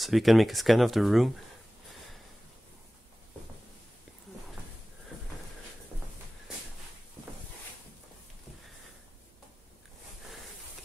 so we can make a scan of the room.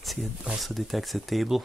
See it also detects a table,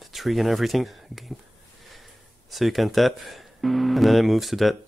the tree and everything. Game. So you can tap, and then it moves to that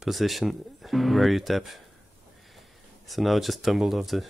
position where you tap. So now it just tumbled off the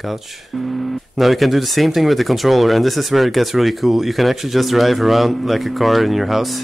couch. Now you can do the same thing with the controller, and this is where it gets really cool. You can actually just drive around like a car in your house,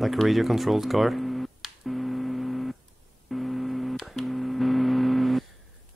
like a radio controlled car.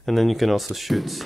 And then you can also shoot.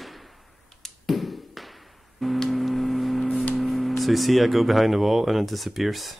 So you see I go behind the wall and it disappears.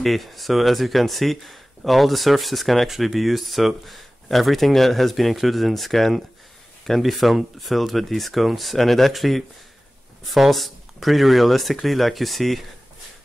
Okay, so as you can see, all the surfaces can actually be used. So everything that has been included in the scan can be filmed, filled with these cones, and it actually falls pretty realistically, like you see.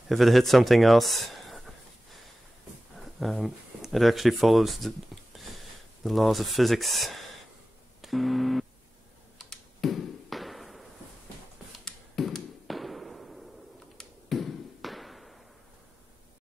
If it hits something else, um, it actually follows the, the laws of physics.